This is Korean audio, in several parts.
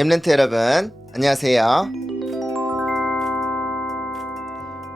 랩런트 여러분, 안녕하세요.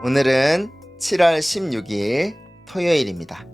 오늘은 7월 16일 토요일입니다.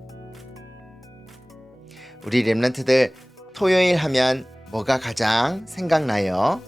우리 랩런트들 토요일 하면 뭐가 가장 생각나요?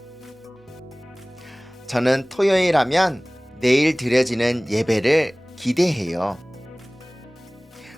저는 토요일 하면 내일 드려지는 예배를 기대해요.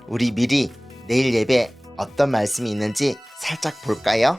우리 미리 내일 예배 어떤 말씀이 있는지 살짝 볼까요?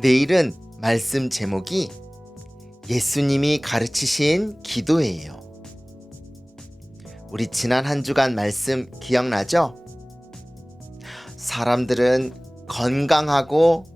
내일은 말씀 제목이 예수님이 가르치신 기도예요. 우리 지난 한 주간 말씀 기억나죠? 사람들은 건강하고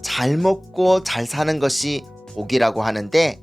잘 먹고 잘 사는 것이 복이라고 하는데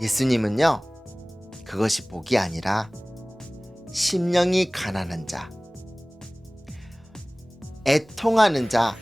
예수님은요, 그것이 복이 아니라 심령이 가난한 자, 애통하는 자,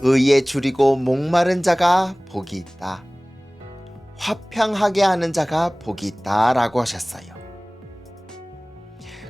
의에 줄이고 목마른 자가 복이 있다. 화평하게 하는 자가 복이 있다. 라고 하셨어요.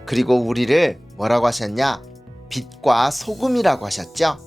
그리고 우리를 뭐라고 하셨냐? 빛과 소금이라고 하셨죠?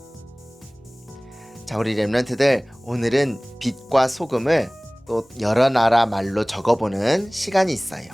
자, 우리 랩런트들 오늘은 빛과 소금을 또 여러 나라 말로 적어보는 시간이 있어요.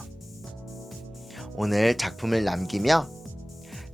오늘 작품을 남기며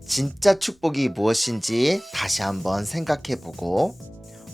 진짜 축복이 무엇인지 다시 한번 생각해 보고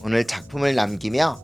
오늘 작품을 남기며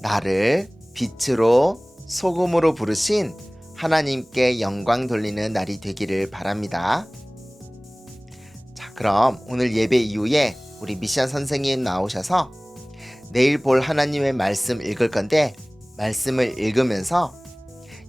나를 빛으로 소금으로 부르신 하나님께 영광 돌리는 날이 되기를 바랍니다. 자, 그럼 오늘 예배 이후에 우리 미션 선생님 나오셔서 내일 볼 하나님의 말씀 읽을 건데 말씀을 읽으면서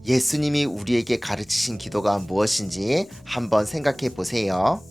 예수님이 우리에게 가르치신 기도가 무엇인지 한번 생각해 보세요.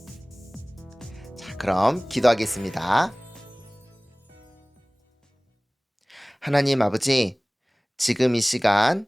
자, 그럼 기도하겠습니다. 하나님 아버지, 지금 이 시간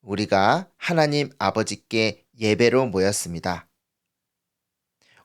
우리가 하나님 아버지께 예배로 모였습니다.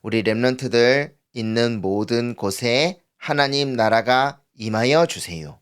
우리 랩런트들 있는 모든 곳에 하나님 나라가 임하여 주세요.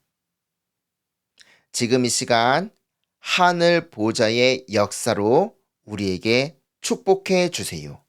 지금 이 시간 하늘 보좌의 역사로 우리에게 축복해 주세요.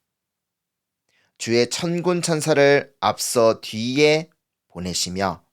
주의 천군 천사를 앞서 뒤에 보내시며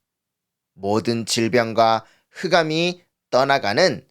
모든 질병과 흑암이 떠나가는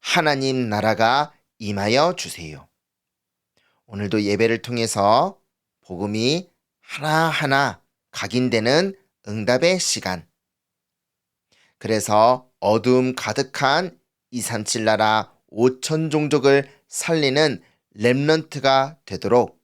하나님 나라가 임하여 주세요. 오늘도 예배를 통해서 복음이 하나하나 각인되는 응답의 시간. 그래서 어둠 가득한 237 나라 5천 종족을 살리는 렘넌트가 되도록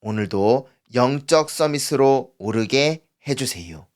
오늘도 영적 서밋으로 오르게 해주세요.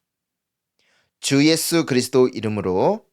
주 예수 그리스도 이름으로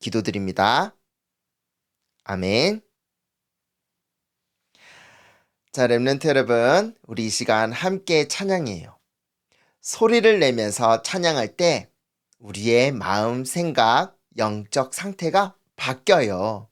기도드립니다. 아멘. 자, 렘넌트 여러분, 우리 이 시간 함께 찬양해요. 소리를 내면서 찬양할 때 우리의 마음, 생각, 영적 상태가 바뀌어요.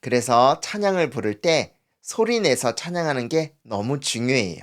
그래서 찬양을 부를 때 소리 내서 찬양하는 게 너무 중요해요.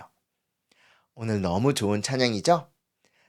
오늘 너무 좋은 찬양이죠?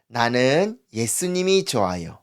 나는 예수님이 좋아요.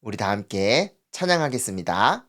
우리 다 함께 찬양하겠습니다.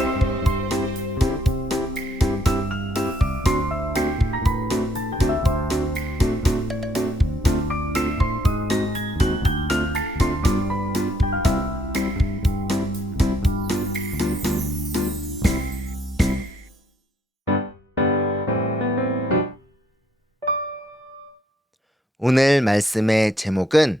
오늘 말씀의 제목은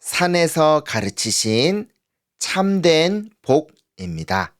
산에서 가르치신 참된 복입니다.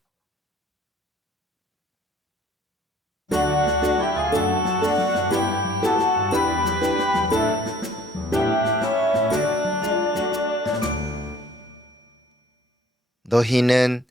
너희는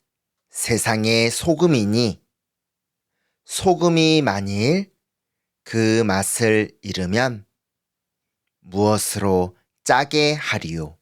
세상의 소금이니 소금이 만일 그 맛을 잃으면 무엇으로 짜게 하리요?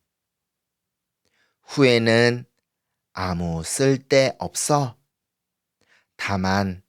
후에는 아무 쓸데 없어 다만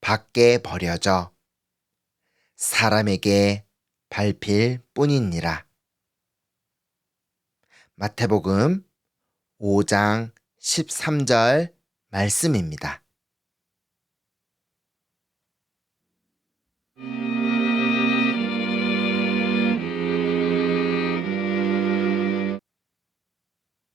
밖에 버려져 사람에게 밟힐 뿐이니라. 마태복음 5장 13절 말씀입니다.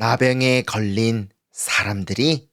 나병에 걸린 사람들이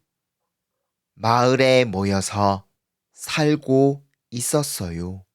마을에 모여서 살고 있었어요.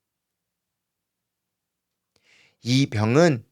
이 병은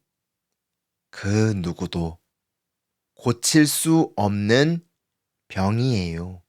그 누구도 고칠 수 없는 병이에요.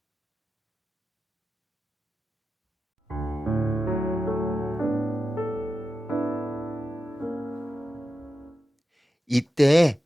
이때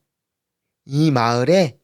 이 마을에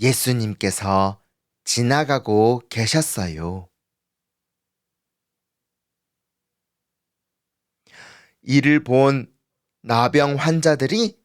예수님께서 지나가고 계셨어요. 이를 본 나병 환자들이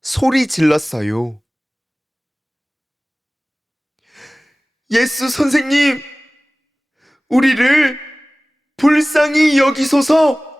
소리 질렀어요. 예수 선생님, 우리를 불쌍히 여기소서!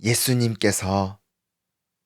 예수님께서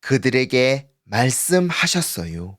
그들에게 말씀하셨어요.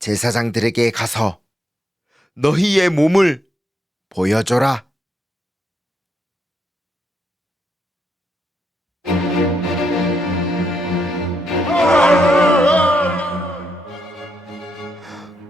제사장들에게 가서 너희의 몸을 보여줘라.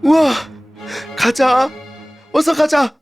우와, 가자. 어서 가자.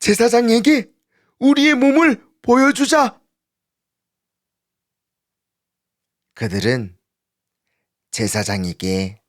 제사장에게 우리의 몸을 보여주자. 그들은 제사장에게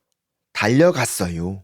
달려갔어요.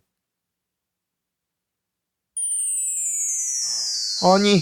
아니,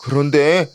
그런데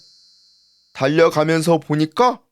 달려가면서 보니까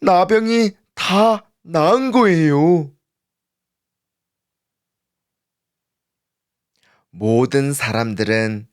나병이 다 나은 거예요. 모든 사람들은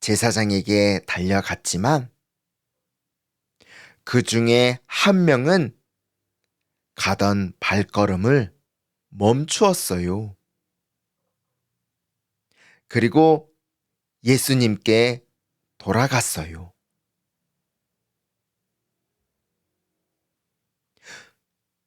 제사장에게 달려갔지만 그 중에 한 명은 가던 발걸음을 멈추었어요. 그리고 예수님께 돌아갔어요.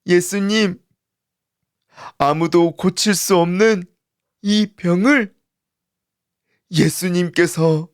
예수님, 아무도 고칠 수 없는 이 병을 예수님께서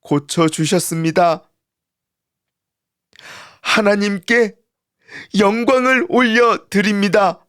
고쳐주셨습니다. 하나님께 영광을 올려 드립니다.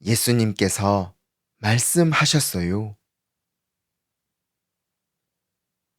예수님께서 말씀하셨어요.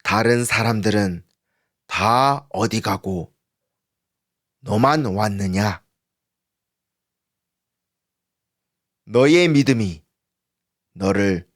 다른 사람들은 다 어디 가고 너만 왔느냐? 너의 믿음이 너를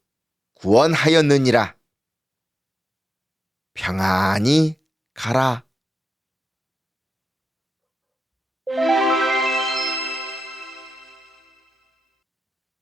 구원하였느니라. 평안히 가라.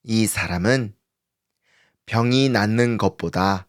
이 사람은 병이 낫는 것보다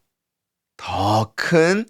더 큰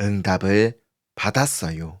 응답을 받았어요.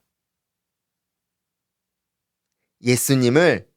예수님을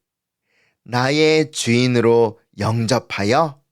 나의 주인으로 영접하여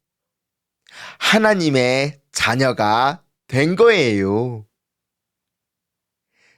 하나님의 자녀가 된 거예요.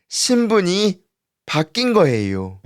신분이 바뀐 거예요.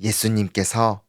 예수님께서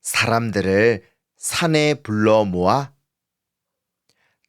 사람들을 산에 불러 모아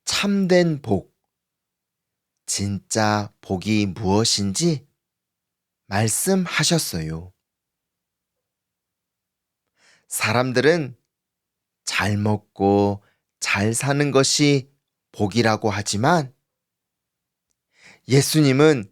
참된 복, 진짜 복이 무엇인지 말씀하셨어요. 사람들은 잘 먹고 잘 사는 것이 복이라고 하지만 예수님은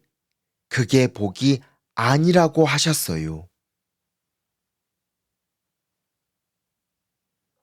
그게 복이 아니라고 하셨어요.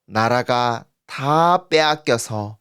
나라가 다 빼앗겨서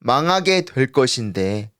망하게 될 것인데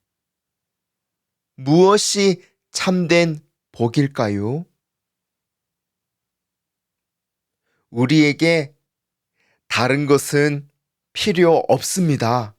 무엇이 참된 복일까요? 우리에게 다른 것은 필요 없습니다.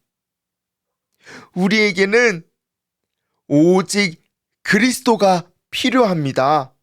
우리에게는 오직 그리스도가 필요합니다.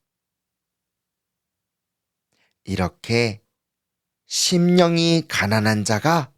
이렇게 심령이 가난한 자가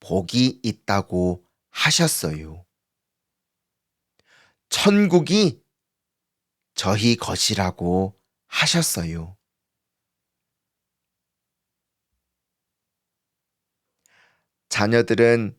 복이 있다고 하셨어요. 천국이 저희 것이라고 하셨어요. 자녀들은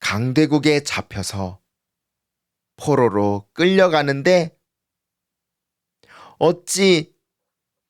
강대국에 잡혀서 포로로 끌려가는데 어찌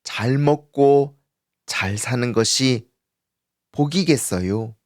잘 먹고 잘 사는 것이 복이겠어요?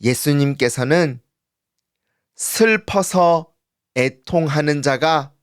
예수님께서는 슬퍼서 애통하는 자가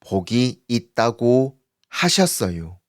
복이 있다고 하셨어요.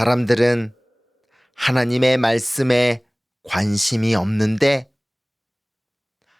사람들은 하나님의 말씀에 관심이 없는데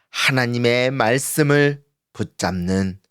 하나님의 말씀을 붙잡는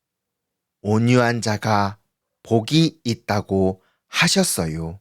온유한 자가 복이 있다고 하셨어요.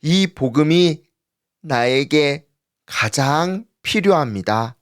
이 복음이 나에게 가장 필요합니다.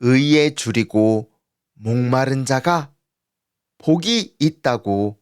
의에 줄이고 목마른 자가 복이 있다고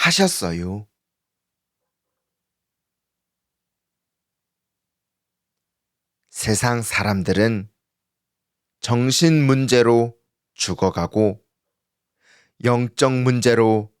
하셨어요. 세상 사람들은 정신 문제로 죽어가고 영적 문제로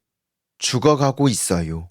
죽어가고 있어요.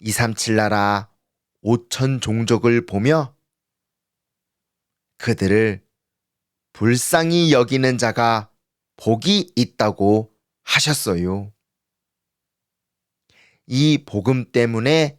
237 나라 5천 종족을 보며 그들을 불쌍히 여기는 자가 복이 있다고 하셨어요. 이 복음 때문에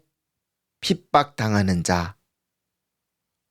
핍박당하는 자,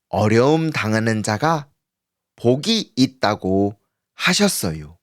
어려움 당하는 자가 복이 있다고 하셨어요.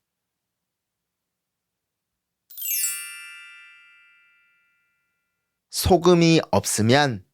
소금이 없으면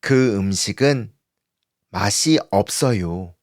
그 음식은 맛이 없어요.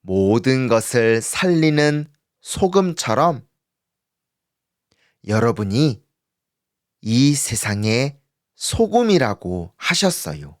모든 것을 살리는 소금처럼 여러분이 이 세상의 소금이라고 하셨어요.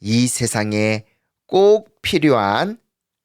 이 세상에 꼭 필요한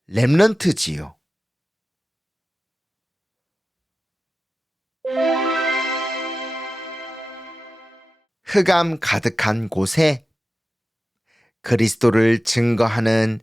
랩런트지요. 흑암 가득한 곳에 그리스도를 증거하는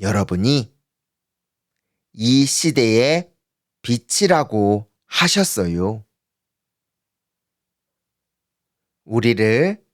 여러분이 이 시대의 빛이라고 하셨어요. 우리를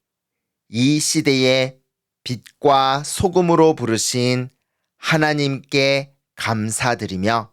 이 시대의 빛과 소금으로 부르신 하나님께 감사드리며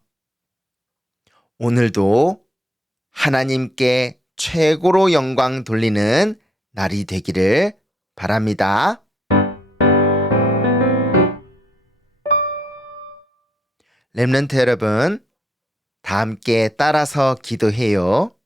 오늘도 하나님께 최고로 영광 돌리는 날이 되기를 바랍니다. 렘넌트 여러분, 다 함께 따라서 기도해요.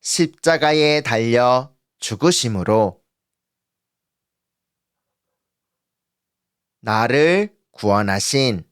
십자가에 달려 죽으심으로 나를 구원하신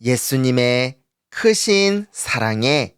예수님의 크신 사랑에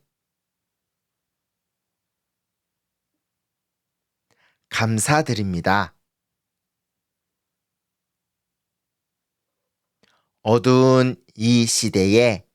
감사드립니다. 어두운 이 시대에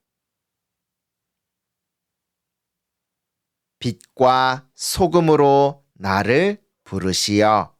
빛과 소금으로 나를 부르시어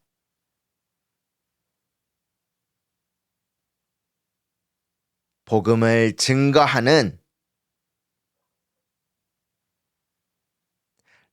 복음을 증거하는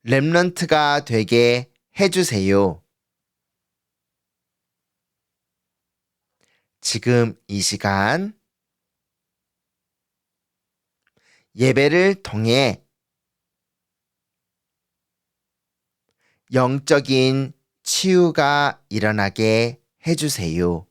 랩런트가 되게 해주세요. 지금 이 시간 예배를 통해 영적인 치유가 일어나게 해주세요.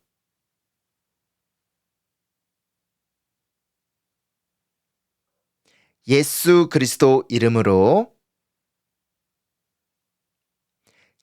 예수 그리스도 이름으로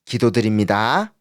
기도드립니다.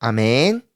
아멘.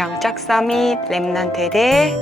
영적 서밋 랩런트들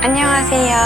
안녕하세요.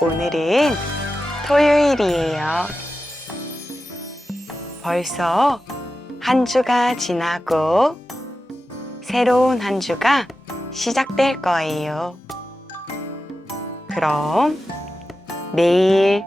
오늘은 토요일이에요. 벌써 한 주가 지나고 새로운 한 주가 시작될 거예요. 그럼 내일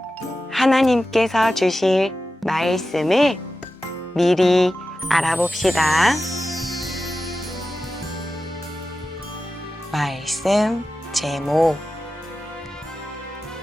하나님께서 주실 말씀을 미리 알아봅시다. 말씀 제목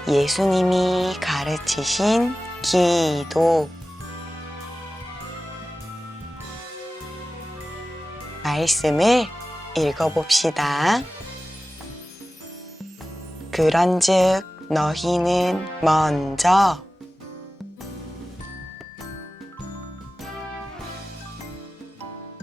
예수님이 가르치신 기도 말씀을 읽어봅시다. 그런즉 너희는 먼저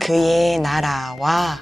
그의 나라와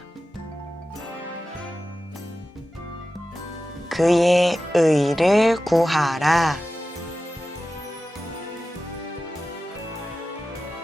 그의 의를 구하라.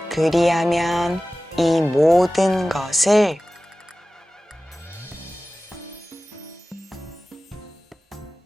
그리하면 이 모든 것을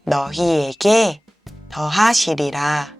너희에게 더하시리라.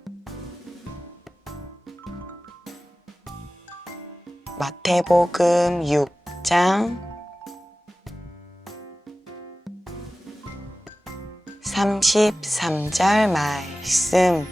마태복음 6장 33절 말씀.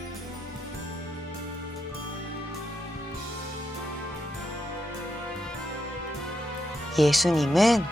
예수님은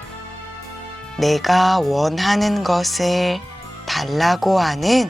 내가 원하는 것을 달라고 하는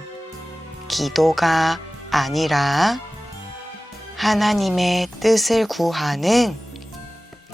기도가 아니라 하나님의 뜻을 구하는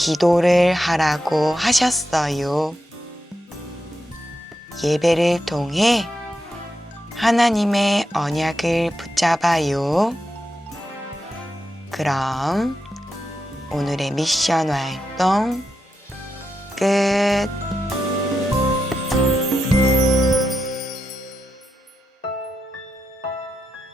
기도를 하라고 하셨어요. 예배를 통해 하나님의 언약을 붙잡아요. 그럼 오늘의 미션 활동 끝.